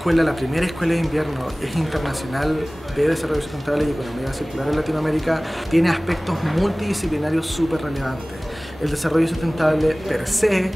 escuela, la primera escuela de invierno, es internacional de desarrollo sustentable y economía circular en Latinoamérica, tiene aspectos multidisciplinarios súper relevantes. El desarrollo sustentable per se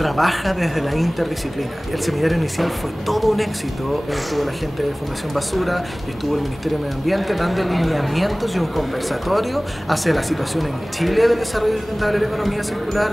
trabaja desde la interdisciplina. El seminario inicial fue todo un éxito. Estuvo la gente de Fundación Basura estuvo el Ministerio de Medio Ambiente dando lineamientos y un conversatorio hacia la situación en Chile del desarrollo sustentable de la economía circular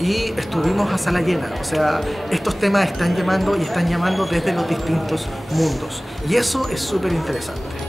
y estuvimos a sala llena. O sea, estos temas están llamando y están llamando desde los distintos mundos. Y eso es súper interesante.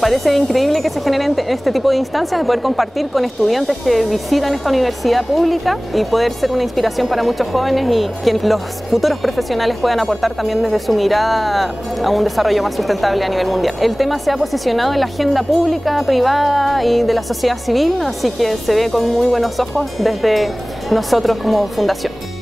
Parece increíble que se generen este tipo de instancias, de poder compartir con estudiantes que visitan esta universidad pública y poder ser una inspiración para muchos jóvenes y que los futuros profesionales puedan aportar también desde su mirada a un desarrollo más sustentable a nivel mundial. El tema se ha posicionado en la agenda pública, privada y de la sociedad civil, así que se ve con muy buenos ojos desde nosotros como fundación.